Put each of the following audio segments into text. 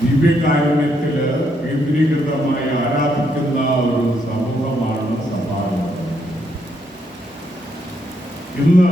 ദിവ്യകാരുണ്യത്തിൽ കേന്ദ്രീകൃതമായി ആരാധിക്കുന്ന ഒരു സമൂഹമാണ് സഭാരം ഇന്ന്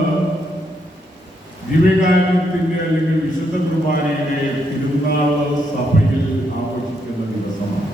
ദിവ്യകാരുണ്യത്തിന്റെ അല്ലെങ്കിൽ വിശുദ്ധ കുർബാനയുടെ തിരുനാൾ സഭയിൽ ആഘോഷിക്കുന്ന ദിവസമാണ്.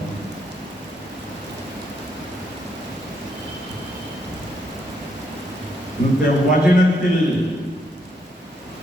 ഇന്നത്തെ വചനത്തിൽ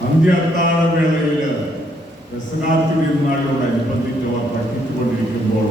അന്ത്യത്താഴ വേളയിൽ രസകാത്തിരുന്നാളിനോടനുബന്ധിച്ച് അവർ പഠിച്ചുകൊണ്ടിരിക്കുമ്പോൾ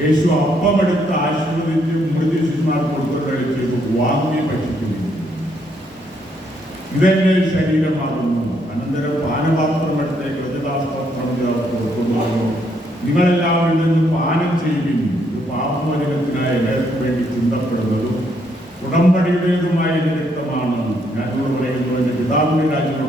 യേശു അപ്പമെടുത്ത് ആശീർവദിച്ച് മൃതി ശിശുമാർ കൊടുത്തു കഴിച്ച് വാങ്ങി ഭക്ഷിക്കുന്നു. ഇതെന്നെ ശരീരമാകുന്നു. അനന്തരം പാനപാത്രമെടുത്ത് കൃതദാസ്ത്രം കൊടുക്കുന്നു നിങ്ങളെല്ലാവരിൽ നിന്ന് പാനം ചെയ്യുകയും പാപമോചനത്തിനായി എല്ലാവർക്കും വേണ്ടി ചിന്തപ്പെടുന്നതും ഉടമ്പടിയുടേതുമായ രക്തമാണ് ഞാൻ പറയുന്നു എന്റെ പിതാവിന്റെ രാജ്യം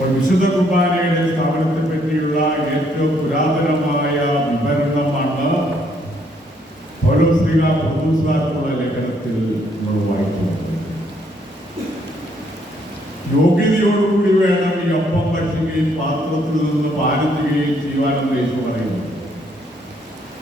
അപ്പോൾ വിശുദ്ധ കുർബാനയുടെ സ്ഥാപനത്തെ പറ്റിയുള്ള ഏറ്റവും പുരാതനമായ വിവരണമാണ് പൗലോസ്ലിക പ്രദൂസാർക്കുള്ള ലേഖനത്തിൽ നമ്മൾ വായിക്കുന്നത്. യോഗ്യതയോടുകൂടി വേണം ഈ ഒപ്പം ഭക്ഷിക്കുകയും പാത്രത്തിൽ നിന്ന് പാലിക്കുകയും ചെയ്യുവാനെന്ന് യേശു പറയുന്നു.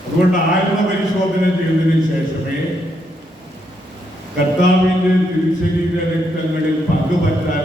അതുകൊണ്ട് ആത്മപരിശോധന ചെയ്തതിനു ശേഷമേ കർത്താവിന്റെ തിരുശരീര രക്തങ്ങളിൽ പങ്കുപറ്റാൻ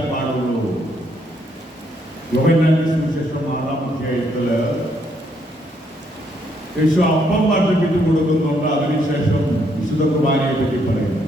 യോഹന്നാന്റെ സുവിശേഷം ആറാം അധ്യായത്തിൽ യേശു അപ്പം വർദ്ധിപ്പിച്ചു കൊടുക്കുന്നുണ്ട്. അതിനുശേഷം വിശുദ്ധ കുർബാനയെ പറ്റി പറയുന്നു.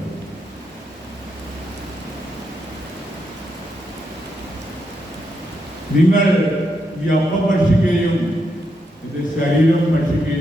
നിങ്ങൾ ഈ അപ്പം ഭക്ഷിക്കുകയും ഇത് ശരീരം ഭക്ഷിക്കുകയും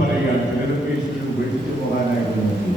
പറയുകയാണ്. യേശുവിനെ ഉപേക്ഷിച്ചു പോകാനായിട്ട് നോക്കി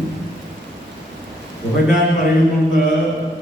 യോഹന്നാൻ പറയുന്നുണ്ട്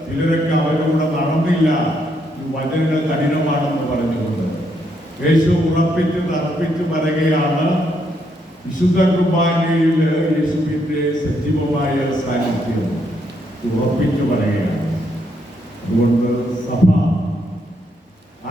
ചിലരൊക്കെ അവരോട് നടന്നില്ല. വചനങ്ങൾ കഠിനമാണെന്ന് പറഞ്ഞുകൊണ്ട്. യേശു ഉറപ്പിച്ച് തറപ്പിച്ച് പറയുകയാണ് വിശുദ്ധ കുർബാനയിൽ യേശുവിന്റെ സജീവമായ സാന്നിധ്യം. ഉറപ്പിച്ചു പറയുകയാണ്. അതുകൊണ്ട് സഭ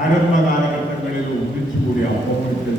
ആരംഭ കാലഘട്ടങ്ങളിൽ ഒന്നിച്ചുകൂടി അപ്പോമിക്കൽ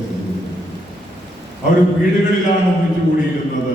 അവർ വീടുകളിലാണ് ഒന്നിച്ചുകൂടിയിരുന്നത്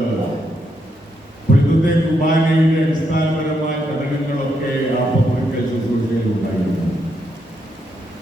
കൂടിയിരുന്നത്. കുർബാനയുടെ അടിസ്ഥാനപരമായ ഘടകങ്ങളൊക്കെ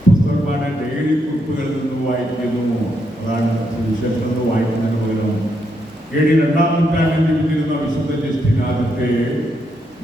പുസ്തകമാണ് ഡെയിലി നിന്ന് വായിക്കുന്നു. അതാണ് സുവിശേഷം വായിക്കുന്നതിന് പകരം. ഏഴ് രണ്ടാം നൂറ്റാണ്ടിൽ ജീവിച്ചിരുന്ന വിശുദ്ധ ജസ്റ്റിനാഥത്തെ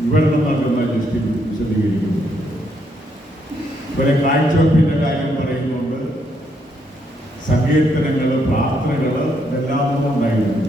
വിവരണം നൽകുന്ന ജസ്റ്റിൻ വിശദീകരിക്കുന്നു. ഇവരെ കാഴ്ചവെപ്പിന്റെ കാര്യം പറയുന്നുണ്ട്. സങ്കീർത്തനങ്ങൾ പ്രാർത്ഥനകൾ എല്ലാം തന്നെ ഉണ്ടായിരുന്നു.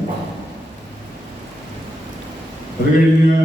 അത് കഴിഞ്ഞ്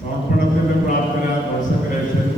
സമർപ്പണത്തിന്റെ പ്രാർത്ഥന കോൺസെൻട്രേഷൻ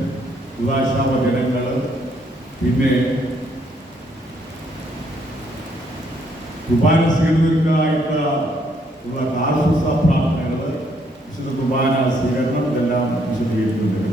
ഉദാശാവചനങ്ങൾ പിന്നെ കുർബാന സ്വീകരണത്തിനായിട്ട് ഉള്ള കാലസുസ പ്രാർത്ഥനകൾ വിശുദ്ധ കുർബാന സ്വീകരണം ഇതെല്ലാം വിശദീകരിക്കുന്നുണ്ട്.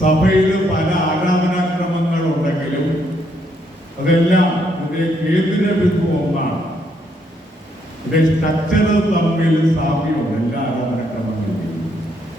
സഭയിൽ പല ഉണ്ടെങ്കിലും അതെല്ലാം കേന്ദ്ര ബിന്ദു ഒന്നാണ്. ഇതിന്റെ സ്ട്രക്ചർ തമ്മിൽ സാമ്യമുണ്ട്. എല്ലാ ആരാധനാക്രമങ്ങളിലും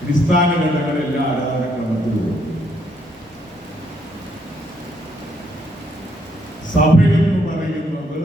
അടിസ്ഥാന ഘടകങ്ങൾ എല്ലാ ആരാധനക്രമത്തിലും സഭയെന്ന് പറയുന്നത്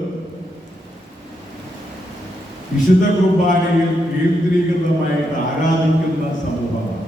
വിശുദ്ധ കുർബാനയിൽ കേന്ദ്രീകൃതമായിട്ട് ആരാധിക്കുന്ന സമൂഹമാണ്.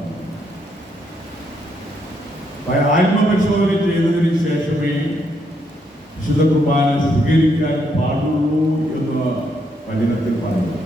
ആത്മപരിശോധന ചെയ്തതിന് വിശുദ്ധ കുർബാന സ്വീകരിക്കാൻ പാടുള്ളൂ എന്ന് വചനത്തിൽ പറഞ്ഞു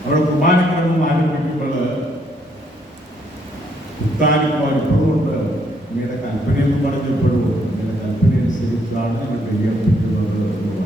അവിടെ കുർബാനക്രമം ആരംഭിക്കുമ്പോൾ ഉത്താനിപ്പോൾ ഇപ്പോഴുണ്ട് നിങ്ങളുടെ കൽപ്പന എന്ന് പറഞ്ഞപ്പോഴും നിങ്ങളുടെ കൽപ്പന അനുസരിച്ചാണ് ഞങ്ങൾ കയ്യേൽപ്പിക്കുന്നത് എന്ന് പറഞ്ഞു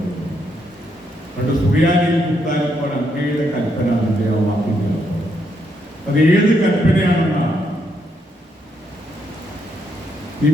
പണ്ട് സുറിയാനിയിൽ ഉത്താനിപ്പോൾ അങ്ങയുടെ കൽപ്പന അതിന്റെ വാക്കില്ല അത് ഏത് കൽപ്പനയാണെന്നാണ്? നീ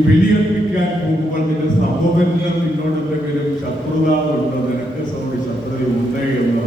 ബലിയർപ്പിക്കാൻ പോകുമ്പോൾ നിന്റെ സമൂഹത്തിൽ നിന്നോട് എന്തെങ്കിലും ശത്രുത ഉണ്ടോ? നിനക്ക് സൗണ്ട് ശത്രുത ഉണ്ട് എന്ന്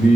നീ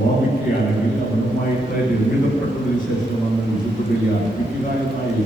ഓർമ്മിക്കുകയാണെങ്കിൽ അവനുമായിട്ട് രംഗിതപ്പെട്ടതിന് ശേഷം അന്ന് വിശുദ്ധ അർപ്പിക്കുക എന്നായി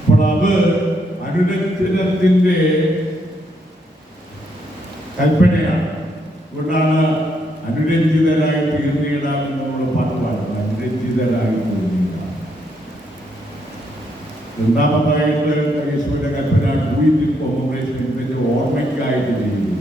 അപ്പോൾ അത് അനുരഞ്ജനത്തിന്റെ കൽപ്പനയാണ്. രണ്ടാമതായിട്ട് യേശുവിന്റെ കൽപ്പന ടൂയിറ്റിൽ കോമറേഷൻ ഇതിന്റെ ഓർമ്മയ്ക്കായിട്ട് ചെയ്യുന്നു.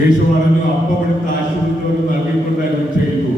യേശു പറഞ്ഞു അപ്പമെടുത്ത് ആശുപത്രി നൽകിക്കൊണ്ട് അരുൾ ചെയ്തു.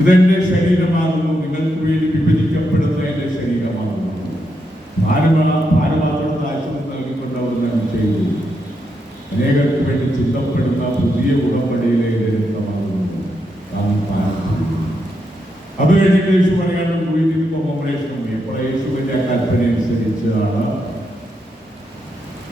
ഇതെന്റെ ശരീരമാകുന്നു. നിങ്ങൾക്ക് വേണ്ടി വിഭജിക്കപ്പെടുന്ന എന്റെ ശരീരമാകുന്നു. ഭാരമ ഭാരമാത്രത്തെ ആശുപത്രി നൽകിക്കൊണ്ട് അവർ ചെയ്തു. അനേകർക്ക് വേണ്ടി ചിന്തപ്പെടുന്ന പുതിയ ഉടമ്പടിയിലെ അത് കഴിഞ്ഞിട്ട് യേശു പറയാനും വീട്ടിൽ കോമറേഷൻ ഇപ്പോൾ യേശുവിന്റെ കൽപ്പന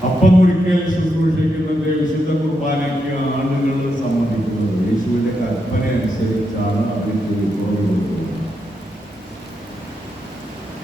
അപ്പം മുറിക്കൽ ശുശ്രൂഷിക്കുന്നത് വിശുദ്ധ കുർബാനയ്ക്ക് ആളുകൾ സമ്മതിക്കുന്നത് യേശുവിന്റെ കൽപ്പന അനുസരിച്ചാണ് അതിന്റെ.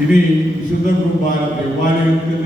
ഇനി വിശുദ്ധ കുർബാന ദേവാലയത്തിൽ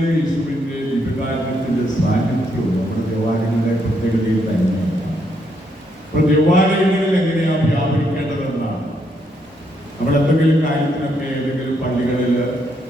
കാര്യത്തിനൊക്കെ ഏതെങ്കിലും പള്ളികളിൽ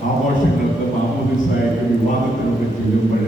ആഘോഷങ്ങൾക്ക് മാമോദിസായിട്ട് വിവാഹത്തിനൊക്കെ ചെല്ലുമ്പോൾ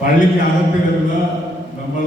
പള്ളിക്കകത്തിരുന്ന് നമ്മൾ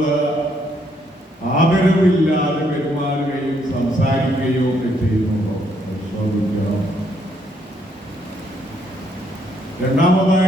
ആദരവില്ലാതെ പെരുമാറുകയും സംസാരിക്കുകയും ഒക്കെ ചെയ്യുന്നുണ്ടോ? രണ്ടാമതായിട്ട്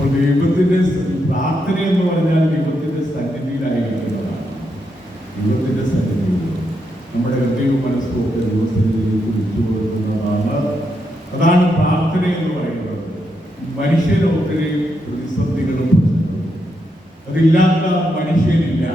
അപ്പോൾ ദൈവത്തിന്റെ പ്രാർത്ഥന എന്ന് പറഞ്ഞാൽ ദൈവത്തിന്റെ സന്നിധിയിലായിരിക്കുന്നതാണ്. ദൈവത്തിന്റെ സന്നിധിയിൽ. നമ്മുടെ ഹൃദയവും മനസ്സും ഒക്കെ ദൈവസന്നിധിയിലേക്ക് വിട്ടു കൊടുക്കുന്നതാണ് അതാണ് പ്രാർത്ഥന എന്ന് പറയുന്നത്. മനുഷ്യന് ഒത്തിരി പ്രതിസന്ധികളും അതില്ലാത്ത മനുഷ്യനില്ല.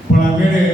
അപ്പോൾ അങ്ങനെ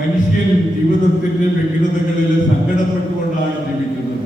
മനുഷ്യൻ ജീവിതത്തിന്റെ വ്യഗ്രതകളിൽ സങ്കടപ്പെട്ടുകൊണ്ടാണ് ജീവിക്കുന്നത്.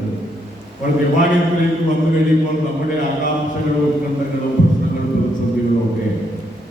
അപ്പോൾ ദേവാലയത്തിലേക്ക് വന്നു കഴിയുമ്പോൾ നമ്മുടെ ആകാംക്ഷകളും ഉത്കണ്ഠങ്ങളും പ്രശ്നങ്ങളും പ്രതിസന്ധികളും ഒക്കെ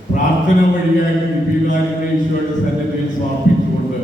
പ്രാർത്ഥന വഴിയായിട്ട് ദീപികാരിന്റെ ഈശോയുടെ സന്നിധിയിൽ സമർപ്പിച്ചുകൊണ്ട്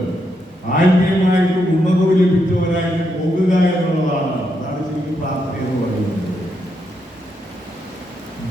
ആത്മീയമായിട്ട് ഉണർവ് ലഭിച്ചവരായിട്ട് പോകുക എന്നുള്ളതാണ് അതാണ് ശരിക്കും പ്രാർത്ഥന എന്ന് പറയുന്നത്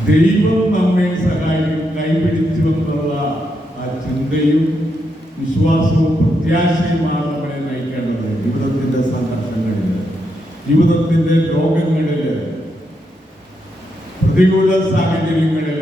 ദൈവം നമ്മെ സഹായിക്കും കൈപിടിച്ചു എന്നുള്ള ആ ചിന്തയും വിശ്വാസവും പ്രത്യാശയുമാണ് നമ്മളെ നയിക്കേണ്ടത്. ജീവിതത്തിന്റെ സംഘർഷങ്ങളിൽ ജീവിതത്തിന്റെ രോഗങ്ങളിൽ പ്രതികൂല സാഹചര്യങ്ങളിൽ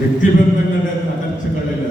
വ്യക്തിബന്ധങ്ങളുടെ തകർച്ചകളിൽ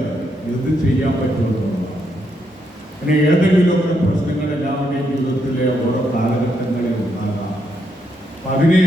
എന്ത് ചെയ്യാൻ പറ്റുമെന്നുള്ളതാണ് പിന്നെ ഏതെങ്കിലുമൊക്കെ പ്രശ്നങ്ങൾ എല്ലാവരുടെയും ജീവിതത്തിലെ ഓരോ കാലഘട്ടങ്ങളിൽ ഉണ്ടാകാം. അതിനെ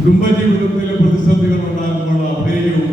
കുടുംബജീവിതത്തിലെ പ്രതിസന്ധികൾ ഉണ്ടാകുമ്പോൾ അവിടെയും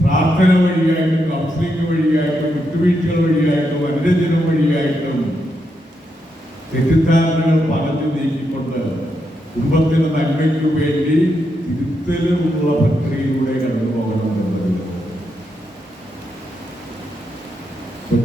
പ്രാർത്ഥന വഴിയായിട്ടും കൗൺസിലിംഗ് വഴിയായിട്ടും വിട്ടുവീഴ്ചകൾ വഴിയായിട്ടും അനുരഞ്ജനം വഴിയായിട്ടും തെറ്റിദ്ധാരണകൾ പറഞ്ഞു നീക്കിക്കൊണ്ട് കുടുംബത്തിന് നന്മയ്ക്കു വേണ്ടി തിരുത്തലുമുള്ള പ്രക്രിയയിലൂടെ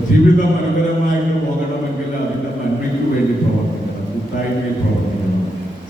ജീവിതം മനോഹരമായിട്ട് പോകണമെങ്കിൽ അതിന്റെ നന്മയ്ക്ക് വേണ്ടി പ്രവർത്തിക്കണം കൂട്ടായ്മയിൽ പ്രവർത്തിക്കണം.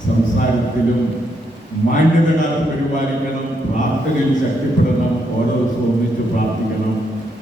സംസാരത്തിലും മാന്യത കാത്ത് പരിപാലിക്കണം പ്രാർത്ഥനയിൽ ശക്തിപ്പെടണം ഓരോ ദിവസവും ഒന്നിച്ച് പ്രാർത്ഥിക്കണം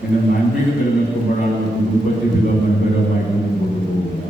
എന്നെ നന്മയിൽ നിലനിൽക്കുമ്പോഴാണ് കുടുംബജീവിതം മനോഹരമായിട്ട് മുമ്പോട്ട് പോകുക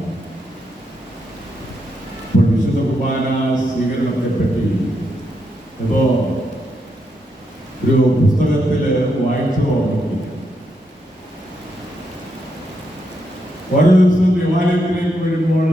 ഇപ്പോൾ വിശുദ്ധ കുർബാന സ്വീകരണത്തെ പറ്റി ഇപ്പോ ഒരു പുസ്തകത്തിൽ വായിച്ചു ഓരോ ദിവസം ദേവാലയത്തിലേക്ക് വരുമ്പോൾ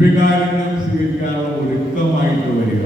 വികാരങ്ങൾ സ്വീകരിക്കാനുള്ള ഒരുക്കമായിട്ട് വരിക.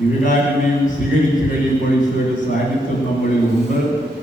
വികാരനെയും സ്വീകരിച്ചു കഴിയുമ്പോൾ ഈശോയുടെ സാന്നിധ്യം നമ്മളിൽ ഉണ്ട്.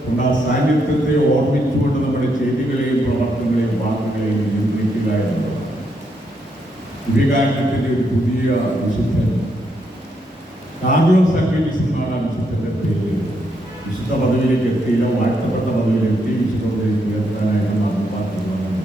ഉണ്ട്. ആ സാന്നിധ്യത്തെ ഓർമ്മിച്ചുകൊണ്ട് നമ്മുടെ ചെയ്തികളെയും പ്രവർത്തനങ്ങളെയും വാക്കുകളെയും നിയന്ത്രിക്കുക എന്നുള്ളതാണ് വികാരത്തിന്റെ ഒരു പുതിയ വിശുദ്ധൻ. കാർലോസ് അക്വീനിസ് എന്നാണ് പേര്. വിശുദ്ധ പദവിയിലേക്ക് എത്തിയില്ല. വാഴ്ത്തപ്പെട്ട പദവിയിൽ എത്തി വിശുദ്ധ പദവിയിലേക്ക് ഉയർത്താനായിട്ട് നാം പ്രാർത്ഥിക്കുന്നതാണ്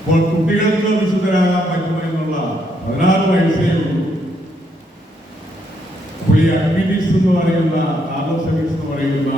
അപ്പോൾ കുട്ടികൾക്ക് വിശുദ്ധരാകാൻ പറ്റുമോ എന്നുള്ള പതിനാറ് വയസ്സേ ഉള്ളൂ ഈ എന്ന് പറയുന്ന കാർലോസ് എന്ന് പറയുന്ന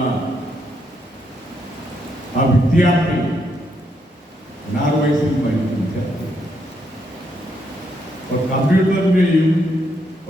ആ വിദ്യാർത്ഥി പതിനാറ് വയസ്സിൽ മരിച്ചു വിദ്യാർത്ഥി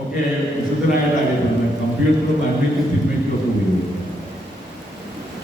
ഒക്കെ വിശുദ്ധനായിട്ട് അറിയപ്പെടുന്നത് കമ്പ്യൂട്ടർ നന്മയ്ക്കും തിന്മയ്ക്കും ഒക്കെ ഉപയോഗിക്കും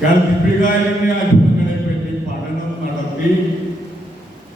കാരണം ദിവ്യകാരുണ്യ അത്ഭുതങ്ങളെ പറ്റി പഠനം നടത്തി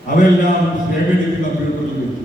അതെല്ലാം ശേഖരിച്ച് കമ്പ്യൂട്ടറിൽ വെച്ചു.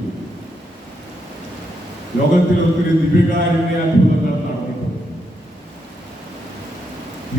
ലോകത്തിൽ ഒത്തിരി ദിവ്യകാരുണ്യ അത്ഭുതങ്ങൾ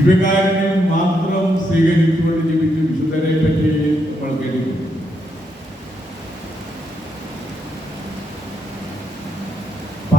ദിവ്യകാരുണ്യം മാത്രം സ്വീകരിച്ചുകൊണ്ട് ജീവിച്ച വിശുദ്ധരെ പറ്റി നമ്മൾ കേട്ടിട്ടുണ്ട്.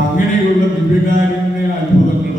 അങ്ങനെയുള്ള ദിവ്യകാരുണ്യ അത്ഭുതങ്ങൾ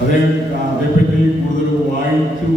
അദ്ദേഹം അതേപ്പറ്റി കൂടുതൽ വായിച്ചും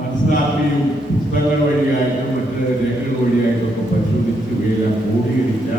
മനസ്സിലാക്കിയും പുസ്തകങ്ങൾ വഴിയായിട്ടും മറ്റ് രേഖകൾ വഴിയായിട്ടും ഒക്കെ പരിശോധിച്ച് ഇവയെല്ലാം ക്രോഡീകരിച്ച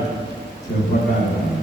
ചെറുപ്പക്കാരാണ്.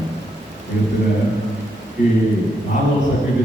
ഈ ആറോ സെക്കൻഡ്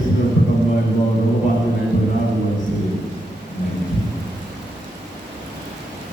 ലോകപാത്തിനെ പതിനാറ് വയസ്സിൽ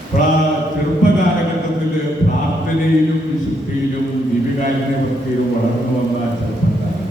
അപ്പോൾ ആ ചെറുപ്പകാലഘട്ടത്തിൽ പ്രാർത്ഥനയിലും വിശുദ്ധിയിലും ഭക്തിയിലും വളർന്നു വന്ന ചെറുപ്പക്കാരൻ.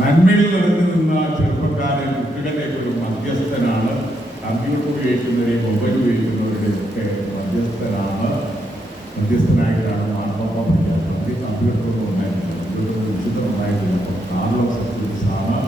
നന്മയിൽ നിറഞ്ഞു നിന്ന ചെറുപ്പക്കാരൻ കുട്ടികളുടെ ഒരു മധ്യസ്ഥനാണ്. കമ്പ്യൂട്ടർ ഉപയോഗിക്കുന്നവരെയും മൊബൈൽ ഉപയോഗിക്കുന്നവരുടെയും ഒക്കെ മധ്യസ്ഥനാണ്. മധ്യസ്ഥനായിട്ടാണ് മാർപ്പാപ്പ പഠിക്കാറ് അത് കമ്പ്യൂട്ടർ ഉണ്ടായിരുന്നത് കമ്പ്യൂട്ടർ വിശുദ്ധമായിരുന്നില്ല കാർലോസ് ആണ്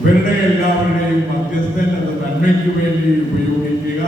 ഇവരുടെ എല്ലാവരുടെയും മധ്യസ്ഥൻ അത് നന്മയ്ക്ക് വേണ്ടി ഉപയോഗിക്കുക.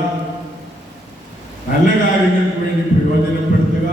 നല്ല കാര്യങ്ങൾക്ക് വേണ്ടി പ്രയോജനപ്പെടുത്തുക.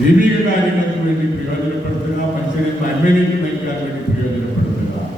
ദൈവിക കാര്യങ്ങൾക്ക് വേണ്ടി പ്രയോജനപ്പെടുത്തുക. മനുഷ്യരെ നന്മയിലേക്ക് നയിക്കാൻ വേണ്ടി പ്രയോജനപ്പെടുത്തുക.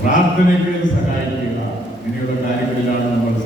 പ്രാർത്ഥനയ്ക്ക് സഹായിക്കുക. ഇങ്ങനെയുള്ള കാര്യങ്ങളിലാണ് നമ്മൾ